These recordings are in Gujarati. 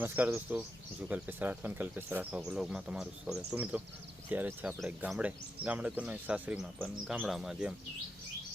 નમસ્કાર દોસ્તો જો કલ્પેશ રાઠવાન કલ્પેશ રાઠવા બ્લોગમાં તમારું સ્વાગત. તો મિત્રો, અત્યારે છે આપણે ગામડે. ગામડે તો નહીં, સાસરીમાં, પણ ગામડામાં જેમ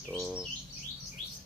તો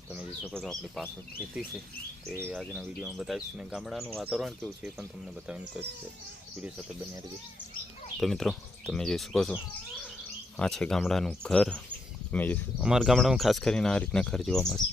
તમે જોઈ શકો છો, આપણી પાછળ ખેતી છે. તે આજના વિડીયોમાં બતાવીશ ને ગામડાનું વાતાવરણ કેવું છે એ પણ તમને બતાવીને કહીશ વીડિયો સાથે બન્યા રહેજો. તો મિત્રો, તમે જોઈ શકો છો, આ છે ગામડાનું ઘર. તમે જોઈ અમારા ગામડામાં ખાસ કરીને આ રીતના ઘર જોવા મળશે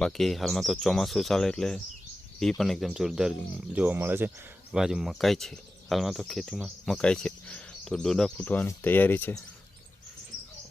બાકી હાલમાં તો ચોમાસું ચાલે એટલે એ પણ એકદમ જોરદાર જોવા મળે છે. બાજુ મકાઈ છે. હાલમાં તો ખેતીમાં મકાઈ છે. તો ડોડા ફૂટવાની તૈયારી છે.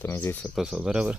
તમે જોઈ શકો છો, બરાબર?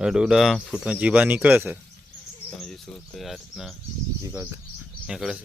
હવે ડોડા ફૂટવા જીવા નીકળે છે. તમે જોઈ શકો કે આ રીતના જીવા નીકળે છે.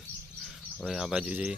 હવે આ બાજુ જઈએ.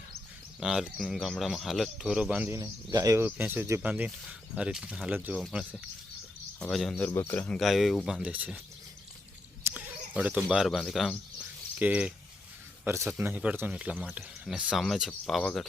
આ રીતની ગામડામાં હાલત ઢોરો બાંધીને, ગાયો, ભેંસો જે બાંધીને, આ રીતની હાલત જોવા મળે છે. આ બાજુ અંદર બકરા ગાયો એવું બાંધે છે. વડે તો બહાર બાંધે કામ કે વરસાદ નહીં પડતો ને એટલા માટે. અને સામે છે પાવાગઢ.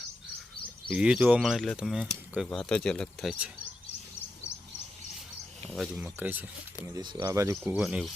વ્યૂ જોવા મળે એટલે તમે કોઈ વાત જ અલગ થાય છે. આ બાજુ મકાઈ છે. તમે જોશો, આ બાજુ કૂવો ને એવું.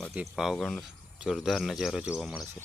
બાકી પાવાગઢ જોરદાર નજારો જોવા મળે છે.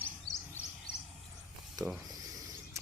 તો,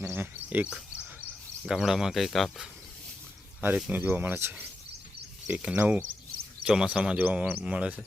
ને એક ગામડામાં કંઈક આપ આ રીતનું જોવા મળે છે. એક નવું ચોમાસામાં જોવા મળે છે.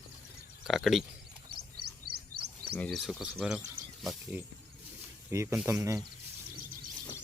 કાકડી. તમે જોઈ શકો છો બરાબર બાકી એ પણ તમને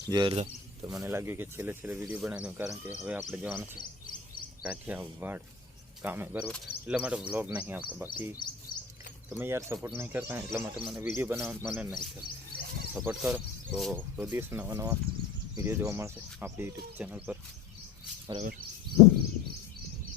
જોરદાર તો મને લાગ્યું કે છેલ્લે છેલ્લે વીડિયો બનાવી દઉં કારણ કે હવે આપણે જવાનું છે કાઠિયાવાડ કામે બરાબર એટલા માટે વ્લોગ નહીં આવતા બાકી તમે યાર સપોર્ટ નહીં કરતા એટલા માટે મને વીડિયો બનાવવા મને નહીં કરતા સપોર્ટ કરો તો રોજ નવા નવા વીડિયો જોવા મળશે આપણી યુટ્યુબ ચેનલ પર બરાબર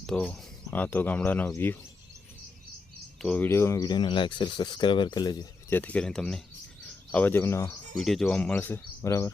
તો આ તો ગામડાનો વ્યૂ તો વીડિયો ગમે વિડીયોને લાઈક, શેર સબસ્ક્રાઈબર કરી લેજો. જેથી કરીને તમને આવા જ વીડિયો જોવા મળશે. બરાબર?